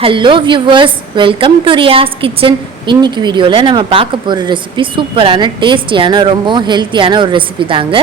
Hello viewers welcome to Riyas kitchen இன்னைக்கு வீடியோவில் நம்ம பார்க்க போகிற ரெசிபி சூப்பரான டேஸ்டியான ரொம்பவும் ஹெல்த்தியான ஒரு ரெசிபி தாங்க.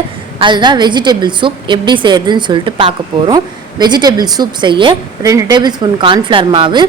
அதுதான் வெஜிடபிள் சூப் எப்படி செய்யறதுன்னு சொல்லிட்டு பார்க்க போகிறோம் வெஜிடபிள் சூப் செய்ய ரெண்டு டேபிள் ஸ்பூன் கார்ன்ஃப்ளவர் மாவு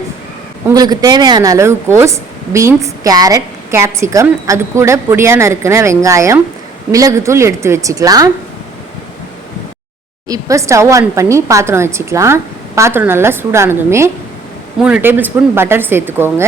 உங்களுக்கு தேவையான அளவு கோஸ் பீன்ஸ் கேரட் கேப்சிகம் அது கூட பொடியான இருக்கிற வெங்காயம் மிளகுத்தூள் எடுத்து வச்சுக்கலாம். இப்போ ஸ்டவ் ஆன் பண்ணி பாத்திரம் வச்சுக்கலாம். பாத்திரம் நல்லா சூடானதுமே மூணு டேபிள் ஸ்பூன் பட்டர் சேர்த்துக்கோங்க.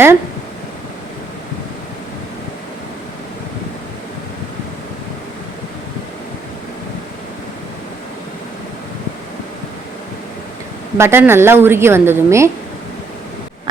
பட்டர் நல்லா உருகி வந்ததுமே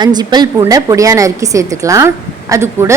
அஞ்சு பல் பூண்டை பொடியாக நறுக்கி சேர்த்துக்கலாம். அது கூட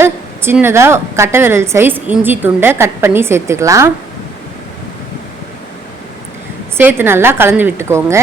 சின்னதாக கட்டை விரல் சைஸ் இஞ்சி துண்டை கட் பண்ணி சேர்த்துக்கலாம். சேர்த்து நல்லா கலந்து விட்டுக்கோங்க.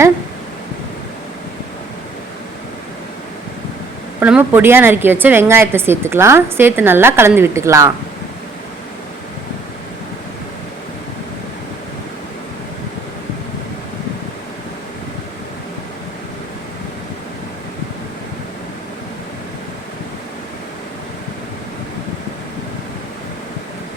இப்போ நம்ம பொடியாக நறுக்கி வச்ச வெங்காயத்தை சேர்த்துக்கலாம். சேர்த்து நல்லா கலந்து விட்டுக்கலாம்.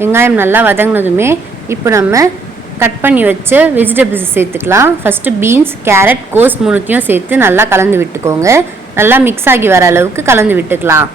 வெங்காயம் நல்லா வதங்கினதுமே இப்போ நம்ம கட் பண்ணி வச்ச வெஜிடபிள்ஸ் சேர்த்துக்கலாம். ஃபஸ்ட்டு பீன்ஸ் கேரட் கோஸ் மூணுத்தையும் சேர்த்து நல்லா கலந்து விட்டுக்கோங்க. நல்லா மிக்ஸ் ஆகி வர அளவுக்கு கலந்து விட்டுக்கலாம்.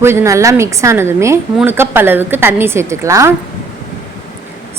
இப்போ இது நல்லா மிக்ஸ் ஆனதுமே மூணு கப் அளவுக்கு தண்ணி சேர்த்துக்கலாம்.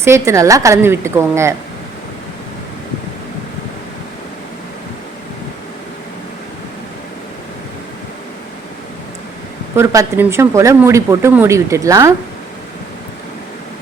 சேர்த்து நல்லா கலந்து விட்டுக்கோங்க. ஒரு பத்து நிமிஷம் போல் மூடி போட்டு மூடி விட்டுடலாம்.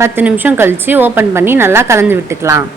பத்து நிமிஷம் கழித்து ஓப்பன் பண்ணி நல்லா கலந்து விட்டுக்கலாம்.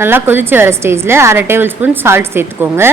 நல்லா கொதித்து வர ஸ்டேஜில் அரை டேபிள் ஸ்பூன் சால்ட் சேர்த்துக்கோங்க.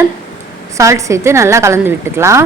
சால்ட் சேர்த்து நல்லா கலந்து விட்டுக்கலாம்.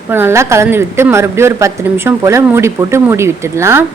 இப்போ நல்லா கலந்து விட்டு மறுபடியும் ஒரு பத்து நிமிஷம் போல் மூடி போட்டு மூடி விட்டுடலாம்.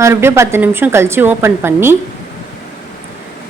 மறுபடியும் பத்து நிமிஷம் கழித்து ஓப்பன் பண்ணி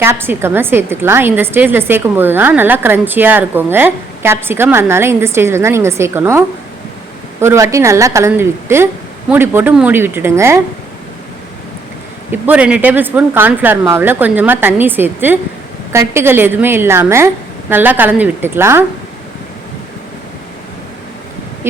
கேப்சிகமை சேர்த்துக்கலாம். இந்த ஸ்டேஜில் சேர்க்கும்போது தான் நல்லா க்ரன்ச்சியாக இருக்குங்க. கேப்சிகம் அதனால் இந்த ஸ்டேஜில் தான் நீங்கள் சேர்க்கணும். ஒரு வாட்டி நல்லா கலந்து விட்டு மூடி போட்டு மூடி விட்டுடுங்க. இப்போது ரெண்டு டேபிள் ஸ்பூன் கார்ன்ஃப்ளவர் மாவில் கொஞ்சமாக தண்ணி சேர்த்து கட்டுகள் எதுவுமே இல்லாமல் நல்லா கலந்து விட்டுக்கலாம்.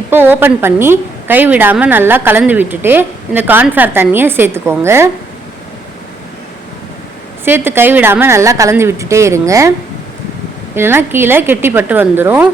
இப்போ ஓப்பன் பண்ணி கை விடாமல் நல்லா கலந்து விட்டுட்டு இந்த கார்ன்ஃப்ளவர் தண்ணியை சேர்த்துக்கோங்க. சேர்த்து கைவிடாமல் நல்லா கலந்து விட்டுட்டே இருங்க. இல்லைன்னா கீழே கெட்டிப்பட்டு வந்துடும்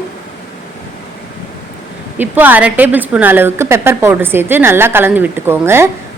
இப்போ அரை டேபிள் ஸ்பூன் அளவுக்கு பெப்பர் பவுடர் சேர்த்து நல்லா கலந்து விட்டுக்கோங்க.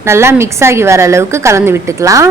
நல்லா மிக்ஸ் ஆகி வர அளவுக்கு கலந்து விட்டுக்கலாம்.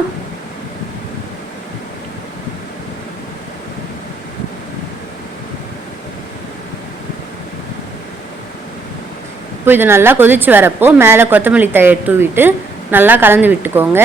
இப்போ இது நல்லா கொதிச்சு வரப்போ மேலே கொத்தமல்லி தழையை தூவிட்டு நல்லா கலந்து விட்டுக்கோங்க.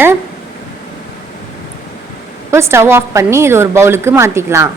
இப்போ ஸ்டவ் ஆஃப் பண்ணி இது ஒரு பவுலுக்கு மாற்றிக்கலாம்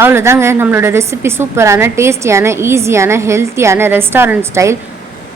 அவ்வளோதாங்க நம்மளோட ரெசிபி சூப்பரான டேஸ்டியான ஈஸியான ஹெல்த்தியான ரெஸ்டாரண்ட் ஸ்டைல்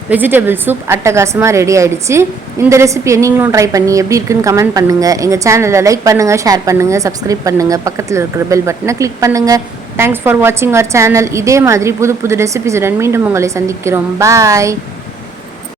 வெஜிடபிள் சூப் அட்டகாசமாக ரெடி ஆகிடுச்சு இந்த ரெசிபியை நீங்களும் ட்ரை பண்ணி எப்படி இருக்குன்னு கமெண்ட் பண்ணுங்கள் எங்கள் சேனலை லைக் பண்ணுங்கள் ஷேர் பண்ணுங்கள் சப்ஸ்கிரைப் பண்ணுங்கள் பக்கத்தில் இருக்கிற பெல் பட்டனை கிளிக் பண்ணுங்கள் தேங்க்ஸ் ஃபார் வாட்சிங் அவர் சேனல் இதே மாதிரி புது புது ரெசிபிஸுடன் மீண்டும் உங்களை சந்திக்கிறோம். பாய்